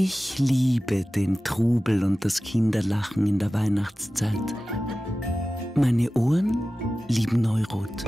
Ich liebe den Trubel und das Kinderlachen in der Weihnachtszeit. Meine Ohren lieben Neurot.